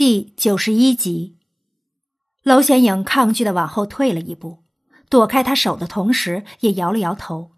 第九十一集，娄显影抗拒的往后退了一步，躲开他手的同时，也摇了摇头：“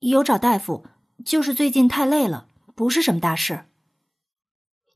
有找大夫，就是最近太累了，不是什么大事。”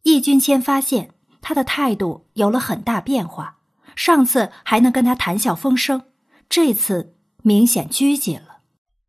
易君谦发现他的态度有了很大变化，上次还能跟他谈笑风生，这次明显拘谨了。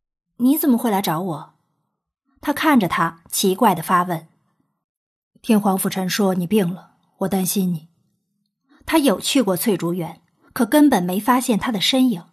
“你怎么会来找我？”他看着他，奇怪的发问：“听黄甫臣说你病了。”我担心你。他有去过翠竹园，可根本没发现他的身影。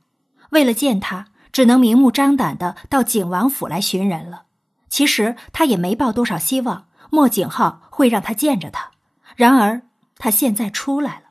为了见他，只能明目张胆的到景王府来寻人了。其实他也没抱多少希望，莫景浩会让他见着他。然而他现在出来了，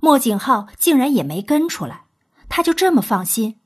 莫景浩竟然也没跟出来，他就这么放心？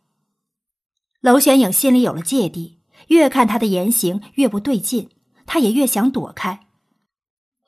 娄玄影心里有了芥蒂，越看他的言行越不对劲，他也越想躲开。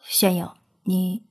玄影，你。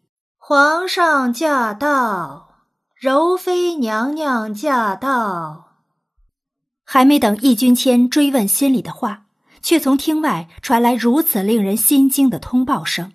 皇上驾到，柔妃娘娘驾到。还没等易君谦追问心里的话，却从厅外传来如此令人心惊的通报声。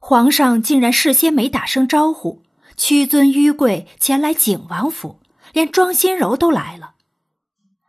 皇上竟然事先没打声招呼，屈尊纡贵前来景王府，连庄心柔都来了。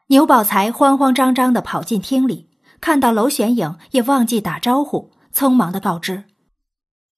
牛宝才慌慌张张的跑进厅里，看到娄玄影，也忘记打招呼，匆忙的告知。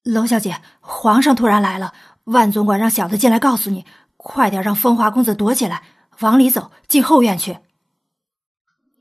娄小姐，皇上突然来了，万总管让小的进来告诉你，快点让风华公子躲起来，往里走，进后院去。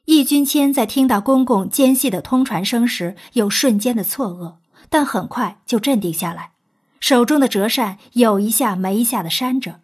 易君谦在听到公公尖细的通传声时，有瞬间的错愕，但很快就镇定下来，手中的折扇有一下没一下的扇着。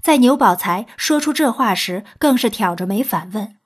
在牛宝才说出这话时，更是挑着眉反问：“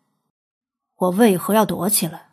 我为何要躲起来？”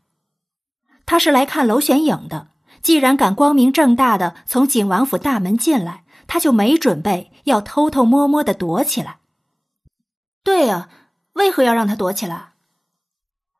他是来看娄玄影的。既然敢光明正大的从景王府大门进来，他就没准备要偷偷摸摸的躲起来。对啊，为何要让他躲起来？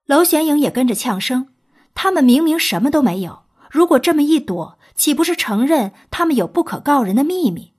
娄玄影也跟着呛声：“他们明明什么都没有，如果这么一躲，岂不是承认他们有不可告人的秘密？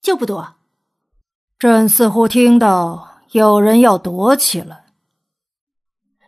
就不躲。”朕似乎听到有人要躲起来。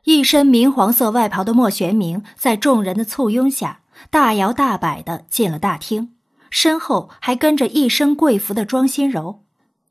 一身明黄色外袍的莫玄明在众人的簇拥下。大摇大摆的进了大厅，身后还跟着一身贵服的庄心柔，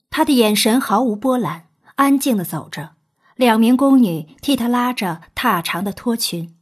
他的眼神毫无波澜，安静的走着。两名宫女替他拉着踏长的拖裙。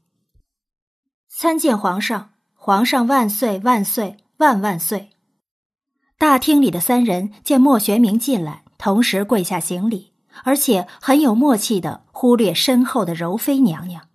参见皇上，皇上万岁万岁万万岁！大厅里的三人见莫玄明进来，同时跪下行礼，而且很有默契的忽略身后的柔妃娘娘。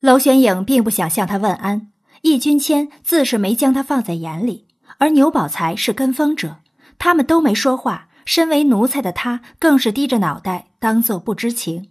娄玄影并不想向他问安。易君谦自是没将他放在眼里，而牛宝才是跟风者，他们都没说话。身为奴才的他更是低着脑袋，当做不知情。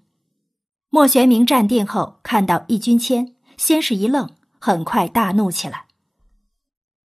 莫玄明站定后，看到易君谦，先是一愣，很快大怒起来：“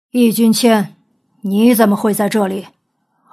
易君谦，你怎么会在这里？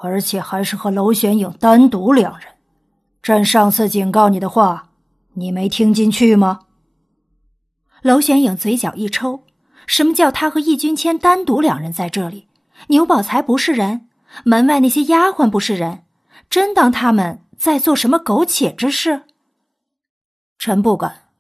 而且还是和娄玄影单独两人？朕上次警告你的话，你没听进去吗？”娄玄影嘴角一抽。什么叫他和易君谦单独两人在这里？牛宝才不是人，门外那些丫鬟不是人，真当他们在做什么苟且之事？臣不敢。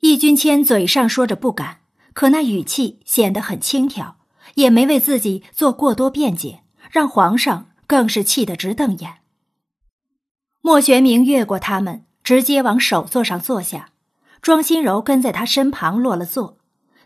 易君谦嘴上说着不敢，可那语气显得很轻佻，也没为自己做过多辩解，让皇上更是气得直瞪眼。莫玄明越过他们，直接往首座上坐下，庄心柔跟在他身旁落了座。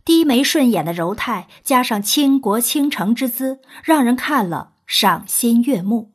低眉顺眼的柔态，加上倾国倾城之姿，让人看了赏心悦目。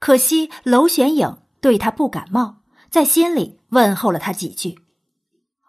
可惜娄玄影对他不感冒，在心里问候了他几句。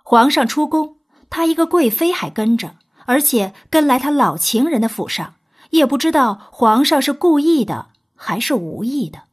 皇上出宫，他一个贵妃还跟着，而且跟来他老情人的府上，也不知道皇上是故意的还是无意的。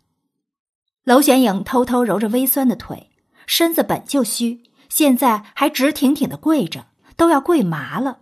娄玄影偷偷揉着微酸的腿，身子本就虚，现在还直挺挺的跪着。都要跪麻了，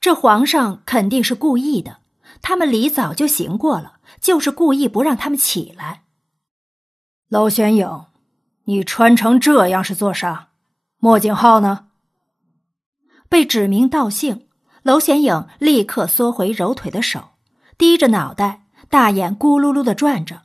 这皇上肯定是故意的。他们礼早就行过了，就是故意不让他们起来。娄玄影，你穿成这样是做啥？莫景浩呢？被指名道姓，娄玄影立刻缩回揉腿的手，低着脑袋，大眼咕噜噜的转着。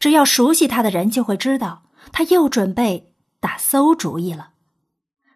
只要熟悉他的人就会知道，他又准备打馊主意了。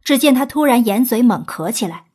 只见他突然掩嘴猛咳起来，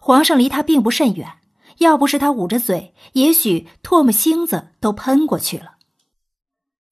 皇上离他并不甚远，要不是他捂着嘴，也许唾沫星子都喷过去了。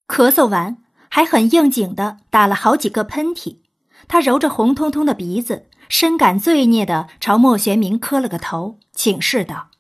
咳嗽完，还很应景的打了好几个喷嚏。他揉着红彤彤的鼻子，深感罪孽的朝莫玄明磕了个头，请示道：“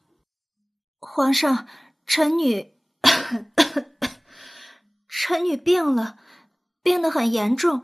皇上，臣女，臣女病了，病得很严重。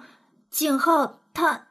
景浩他，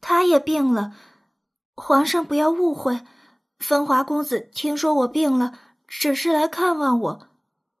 他也病了。皇上不要误会。”风华公子听说我病了，只是来看望我。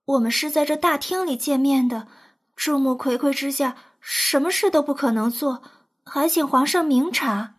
我们是在这大厅里见面的，众目睽睽之下，什么事都不可能做，还请皇上明察。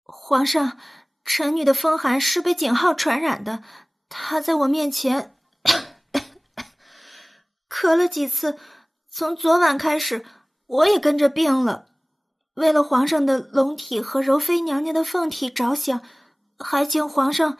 皇上，臣女的风寒是被景浩传染的，他在我面前咳了几次，从昨晚开始，我也跟着病了。为了皇上的龙体和柔妃娘娘的凤体着想，还请皇上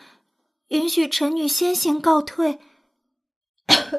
允许臣女先行告退。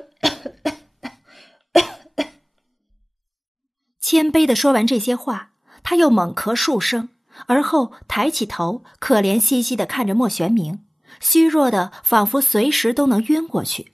谦卑的说完这些话，他又猛咳数声，而后抬起头，可怜兮兮的看着莫玄明，虚弱的仿佛随时都能晕过去。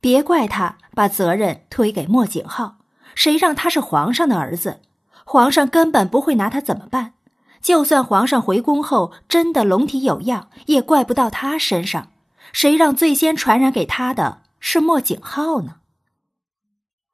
别怪他把责任推给莫景浩，谁让他是皇上的儿子？皇上根本不会拿他怎么办，就算皇上回宫后真的龙体有恙，也怪不到他身上。谁让最先传染给他的是莫景浩呢？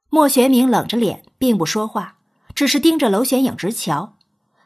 莫玄明冷着脸，并不说话，只是盯着娄玄影直瞧。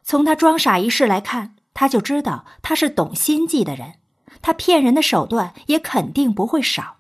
从他装傻一事来看，他就知道他是懂心计的人，他骗人的手段也肯定不会少。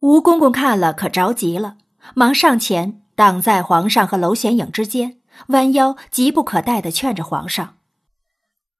吴公公看了可着急了，忙上前挡在皇上和娄玄影之间。弯腰，急不可待的劝着皇上：“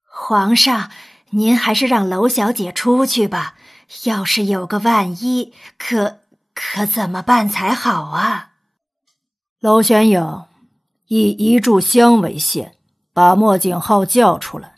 皇上，您还是让娄小姐出去吧。要是有个万一，可可怎么办才好啊？”娄玄影，以一炷香为限，把莫景浩叫出来。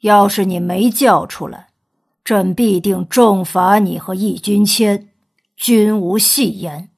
要是你没叫出来，朕必定重罚你和易君谦，君无戏言。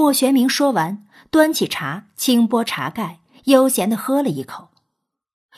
莫玄明说完。端起茶，轻拨茶盖，悠闲的喝了一口。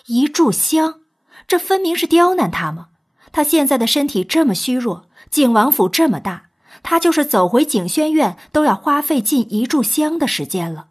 一炷香，这分明是刁难他吗？他现在的身体这么虚弱，景王府这么大，他就是走回景轩院，都要花费近一炷香的时间了。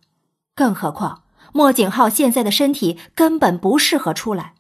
更何况莫景浩现在的身体根本不适合出来，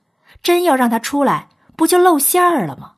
真要让他出来，不就露馅儿了吗？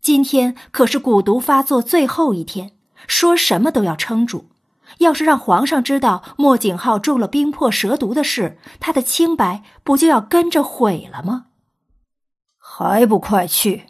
今天可是蛊毒发作最后一天，说什么都要撑住。要是让皇上知道莫景浩中了冰魄蛇毒的事，他的清白不就要跟着毁了吗？还不快去！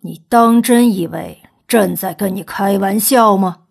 你当真以为朕在跟你开玩笑吗？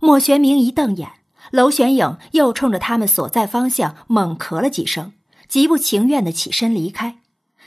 莫玄明一瞪眼，娄玄影又冲着他们所在方向猛咳了几声，极不情愿的起身离开。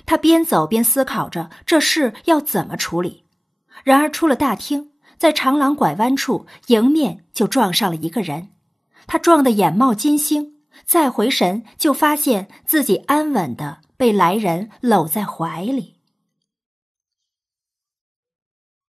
他边走边思考着这事要怎么处理。然而出了大厅。在长廊拐弯处，迎面就撞上了一个人，他撞得眼冒金星，再回神就发现自己安稳的被来人搂在怀里。